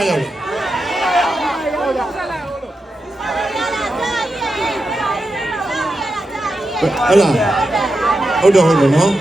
မှာရောက်လဲဟုတ်လားဟုတ်တော့ဟုတ်တယ်နော်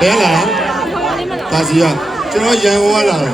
ဘယ်လာလားပါစီရကျွန်တော်ရန်ကုန်ကလာတာ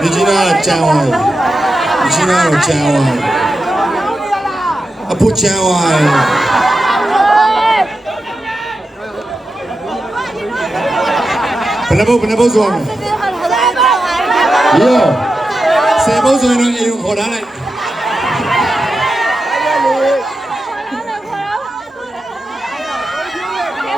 မြကြီးနာကကြံဝါမြကြီးနာကကြံဝါအဖိုးကြံဝါ ဘယ်နှဘုတ်ဘယ်နှဘုတ်ဆိုအောင်ရောဆယ်ဘုတ်ဆိုရင်တော့အိမ်ကိုခေါ်ထားလိုက်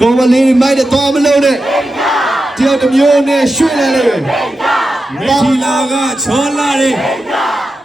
ကောမလေးမိုက်တဲ့သွားမလုံးနဲ့တယောက်တစ်မျိုးနဲ့ရွှေ့လိုက်လိုက်မက်ထီလာကချောလာတယ်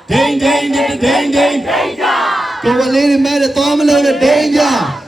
ဒိန်ဒိန်ဒိန်ဒိန်ဒိန် ကိုဝလေးတွေမဲ့တဲ့သွားမလို့နဲ့ဒိန်ကြ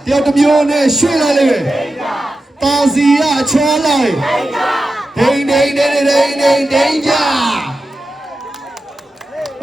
တယောက်တစ်မျိုးနဲ့ရွှေ့လိုက်လိမ့်မယ်တာစီရချောလိုက်ဒိန်ဒိန်ဒိန်ဒိန်ဒိန်ဒိန်ကြ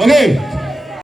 Okay